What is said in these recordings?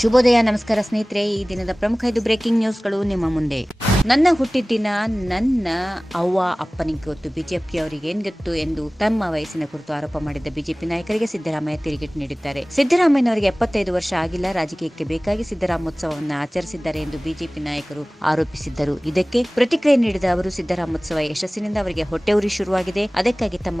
ಶುಭೋದಯ, ನಮಸ್ಕಾರ ಸ್ನೇಹಿತರೆ. ಈ ದಿನದ ಪ್ರಮುಖ ಐದು ಬ್ರೇಕಿಂಗ್ ನ್ಯೂಸ್ಗಳು ನಿಮ್ಮ ಮುಂದೆ. ನನ್ನ ಹುಟ್ಟಿದ್ದಿನ ನನ್ನ ಅವ್ವ ಅಪ್ಪನಿಗೆ ಗೊತ್ತು. ಬಿಜೆಪಿ ಅವರಿಗೆ ಏನ್ ಗೊತ್ತು ಎಂದು ತಮ್ಮ ವಯಸ್ಸಿನ ಕುರಿತು ಆರೋಪ ಮಾಡಿದ್ದ ಬಿಜೆಪಿ ನಾಯಕರಿಗೆ ಸಿದ್ದರಾಮಯ್ಯ ತಿರುಗೇಟು ನೀಡಿದ್ದಾರೆ. ಸಿದ್ದರಾಮಯ್ಯನವರಿಗೆ ಎಪ್ಪತ್ತೈದು ವರ್ಷ ಆಗಿಲ್ಲ. ರಾಜಕೀಯಕ್ಕೆ ಬೇಕಾಗಿ ಸಿದ್ದರಾಮೋತ್ಸವವನ್ನು ಆಚರಿಸಿದ್ದಾರೆ ಎಂದು ಬಿಜೆಪಿ ನಾಯಕರು ಆರೋಪಿಸಿದ್ದರು. ಇದಕ್ಕೆ ಪ್ರತಿಕ್ರಿಯೆ ನೀಡಿದ ಅವರು, ಸಿದ್ದರಾಮೋತ್ಸವ ಯಶಸ್ಸಿನಿಂದ ಅವರಿಗೆ ಹೊಟ್ಟೆ ಉರಿ ಶುರುವಾಗಿದೆ. ಅದಕ್ಕಾಗಿ ತಮ್ಮ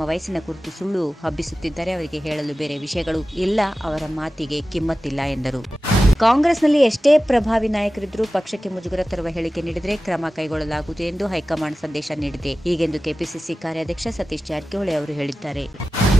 ವಯಸ್ಸಿನ ಕುರಿತು ಸುಳ್ಳು ಹಬ್ಬಿಸುತ್ತಿದ್ದಾರೆ. ಅವರಿಗೆ ಹೇಳಲು ಬೇರೆ ವಿಷಯಗಳು ಇಲ್ಲ. ಅವರ ಮಾತಿಗೆ ಕಿಮ್ಮತ್ತಿಲ್ಲ ಎಂದರು. ಕಾಂಗ್ರೆಸ್ನಲ್ಲಿ ಎಷ್ಟೇ ಪ್ರಭಾವಿ ನಾಯಕರಿದ್ದರೂ ಪಕ್ಷಕ್ಕೆ ಮುಜುಗರ ತರುವ ಹೇಳಿಕೆ ನೀಡಿದರೆ ಕ್ರಮ ಕೈಗೊಳ್ಳಲಾಗುವುದು ಎಂದು ಹೈಕಮಾಂಡ್ ಸಂದೇಶ ನೀಡಿದೆ. ಹೀಗೆಂದು ಕೆಪಿಸಿಸಿ ಕಾರ್ಯಾಧ್ಯಕ್ಷ ಸತೀಶ್ ಜಾರಕಿಹೊಳಿ ಅವರು ಹೇಳಿದ್ದಾರೆ.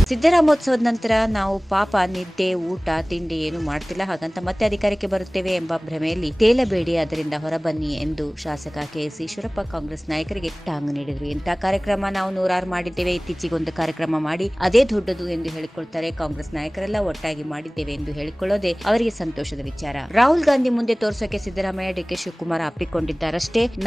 ಸಿದ್ದರಾಮೋತ್ಸವದ ನಂತರ ನಾವು ಪಾಪ, ನಿದ್ದೆ, ಊಟ, ತಿಂಡಿ ಏನು ಮಾಡ್ತಿಲ್ಲ. ಹಾಗಂತ ಮತ್ತೆ ಅಧಿಕಾರಕ್ಕೆ ಬರುತ್ತೇವೆ ಎಂಬ ಭ್ರಮೆಯಲ್ಲಿ ತೇಲಬೇಡಿ. ಅದರಿಂದ ಹೊರಬನ್ನಿ ಎಂದು ಶಾಸಕ ಕೆಎಸ್ ಈಶ್ವರಪ್ಪ ಕಾಂಗ್ರೆಸ್ ನಾಯಕರಿಗೆ ಟಾಂಗ್ ನೀಡಿದರು ಇಂತಹ ಕಾರ್ಯಕ್ರಮ ನಾವು ನೂರಾರು ಮಾಡಿದ್ದೇವೆ. ಇತ್ತೀಚೆಗೆ ಒಂದು ಕಾರ್ಯಕ್ರಮ ಮಾಡಿ ಅದೇ ದೊಡ್ಡದು ಎಂದು ಹೇಳಿಕೊಳ್ತಾರೆ ಕಾಂಗ್ರೆಸ್ ನಾಯಕರೆಲ್ಲ. ಒಟ್ಟಾಗಿ ಮಾಡಿದ್ದೇವೆ ಎಂದು ಹೇಳಿಕೊಳ್ಳೋದೇ ಅವರಿಗೆ ಸಂತೋಷದ ವಿಚಾರ. ರಾಹುಲ್ ಗಾಂಧಿ ಮುಂದೆ ತೋರಿಸೋಕೆ ಸಿದ್ದರಾಮಯ್ಯ ಡಿಕೆ ಶಿವಕುಮಾರ್ ಅಪ್ಪಿಕೊಂಡಿದ್ದಾರಷ್ಟೇ.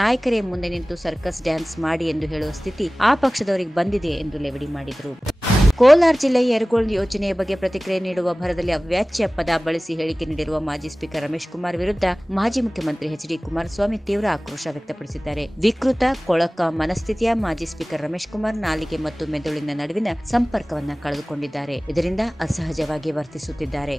ನಾಯಕರೇ ಮುಂದೆ ನಿಂತು ಸರ್ಕಸ್ ಡ್ಯಾನ್ಸ್ ಮಾಡಿ ಎಂದು ಹೇಳುವ ಸ್ಥಿತಿ ಆ ಪಕ್ಷದವರಿಗೆ ಬಂದಿದೆ ಎಂದು ಲೆವಡಿ ಮಾಡಿದರು. ಕೋಲಾರ ಜಿಲ್ಲೆಯ ಯರಗೋಳ್ ಯೋಜನೆಯ ಬಗ್ಗೆ ಪ್ರತಿಕ್ರಿಯೆ ನೀಡುವ ಭರದಲ್ಲಿ ಅವ್ಯಾಚ್ಯ ಪದ ಬಳಸಿ ಹೇಳಿಕೆ ನೀಡಿರುವ ಮಾಜಿ ಸ್ಪೀಕರ್ ರಮೇಶ್ ಕುಮಾರ್ ವಿರುದ್ಧ ಮಾಜಿ ಮುಖ್ಯಮಂತ್ರಿ ಎಚ್ ಡಿ ಕುಮಾರಸ್ವಾಮಿ ತೀವ್ರ ಆಕ್ರೋಶ ವ್ಯಕ್ತಪಡಿಸಿದ್ದಾರೆ. ವಿಕೃತ, ಕೊಳಕ ಮನಸ್ಥಿತಿಯ ಮಾಜಿ ಸ್ಪೀಕರ್ ರಮೇಶ್ ಕುಮಾರ್ ನಾಲಿಗೆ ಮತ್ತು ಮೆದುಳಿನ ನಡುವಿನ ಸಂಪರ್ಕವನ್ನ ಕಳೆದುಕೊಂಡಿದ್ದಾರೆ. ಇದರಿಂದ ಅಸಹಜವಾಗಿ ವರ್ತಿಸುತ್ತಿದ್ದಾರೆ.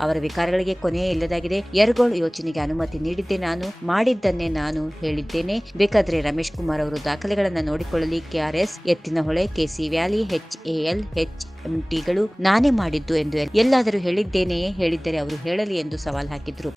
ಅವರ ವಿಕಾರಗಳಿಗೆ ಕೊನೆಯೇ ಇಲ್ಲದಾಗಿದೆ. ಯರಗೋಳ್ ಯೋಜನೆಗೆ ಅನುಮತಿ ನೀಡಿದ್ದೆ ನಾನು, ಮಾಡಿದ್ದನ್ನೇ ನಾನು ಹೇಳಿದ್ದೇನೆ. ಬೇಕಾದರೆ ರಮೇಶ್ ಕುಮಾರ್ ಅವರು ದಾಖಲೆಗಳನ್ನು ನೋಡಿಕೊಳ್ಳಲಿ. KRS Ettinahole KC valley HAL H ಎಂಟಿಗಳು ನಾನೇ ಮಾಡಿದ್ದು ಎಂದು ಎಲ್ಲಾದರೂ ಹೇಳಿದ್ದೇನೆಯೇ ಹೇಳಿದ್ದರೆ ಅವರು ಹೇಳಲಿ ಎಂದು ಸವಾಲ್ ಹಾಕಿದ್ರು.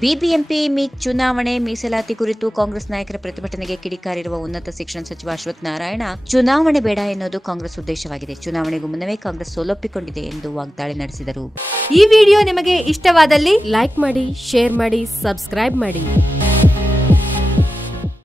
ಬಿಬಿಎಂಪಿ ಮೀ, ಚುನಾವಣೆ ಮೀಸಲಾತಿ ಕುರಿತು ಕಾಂಗ್ರೆಸ್ ನಾಯಕರ ಪ್ರತಿಭಟನೆಗೆ ಕಿಡಿಕಾರಿರುವ ಉನ್ನತ ಶಿಕ್ಷಣ ಸಚಿವ ಅಶ್ವಥ್ ನಾರಾಯಣ, ಚುನಾವಣೆ ಬೇಡ ಎನ್ನುವುದು ಕಾಂಗ್ರೆಸ್ ಉದ್ದೇಶವಾಗಿದೆ. ಚುನಾವಣೆಗೂ ಮುನ್ನವೇ ಕಾಂಗ್ರೆಸ್ ಸೋಲೊಪ್ಪಿಕೊಂಡಿದೆ ಎಂದು ವಾಗ್ದಾಳಿ ನಡೆಸಿದರು. ಈ ವಿಡಿಯೋ ನಿಮಗೆ ಇಷ್ಟವಾದಲ್ಲಿ ಲೈಕ್ ಮಾಡಿ, ಶೇರ್ ಮಾಡಿ, ಸಬ್ಸ್ಕ್ರೈಬ್ ಮಾಡಿ.